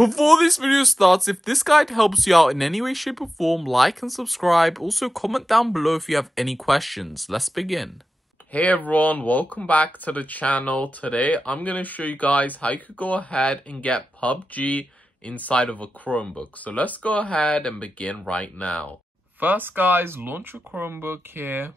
Before this video starts, if this guide helps you out in any way, shape or form, like and subscribe. Also comment down below if you have any questions. Let's begin. Hey everyone, welcome back to the channel. Today I'm going to show you guys how you could go ahead and get PUBG inside of a Chromebook. So let's go ahead and begin right now. First guys, launch your Chromebook here.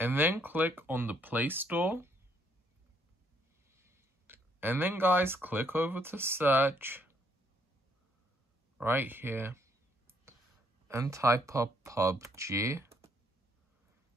And then click on the Play Store. And then guys, click over to search right here and type up PUBG.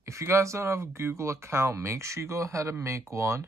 If you guys don't have a Google account, make sure you go ahead and make one.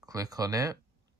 Click on it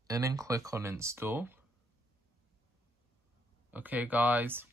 and then click on install. Okay guys.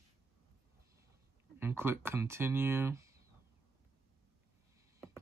And click continue.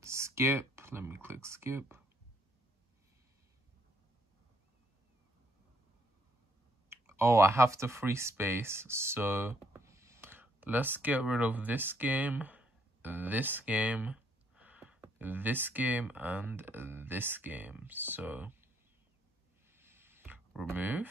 Skip. Let me click skip. Oh, I have the free space. So let's get rid of this game, this game, this game, and this game. So remove.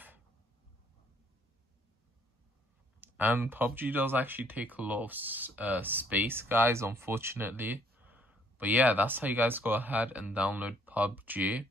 And PUBG does actually take a lot of uh, space, guys, unfortunately. But yeah, that's how you guys go ahead and download PUBG.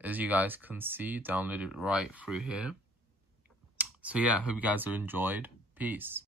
As you guys can see, download it right through here. So yeah, hope you guys have enjoyed. Peace.